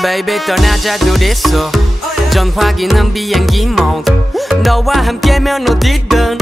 baby 떠나자 둘이서. 전화기는 비행기 모드 너와 함께면 어디든.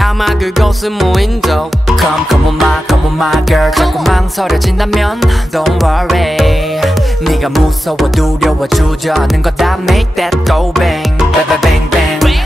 아마 그곳은 무인도 Come come on my come on my girl. 자꾸 망설여진다면 Don't worry. 네가 무서워 두려워 주저하는 거다 Make that go bang. Bang bang bang.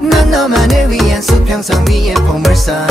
난 너만을 위한 수평선 위의 보물선.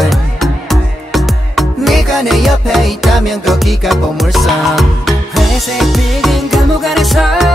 네가 내 옆에 있다면 거기가 보물선 ese pig en calmo garza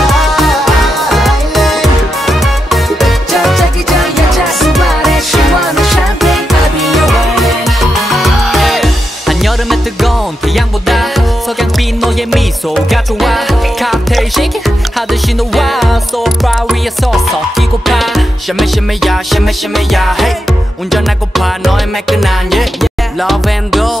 너의 미소가 좋아 칵테일 쉐이킹 하듯이 너와 소파 위에 서서 뛰고파 샤메 샤메야 샤메 샤메야 hey. 운전하고파 너의 매끈한 yeah, yeah. Love and go.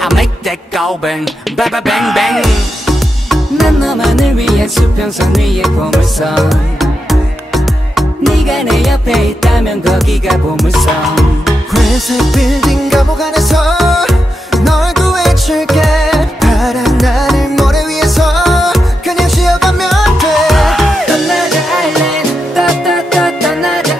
I make that go bang bang bang bang bang. 난 너만을 위한 수평선 위의 보물선. 네가 내 옆에 있다면 거기가 보물선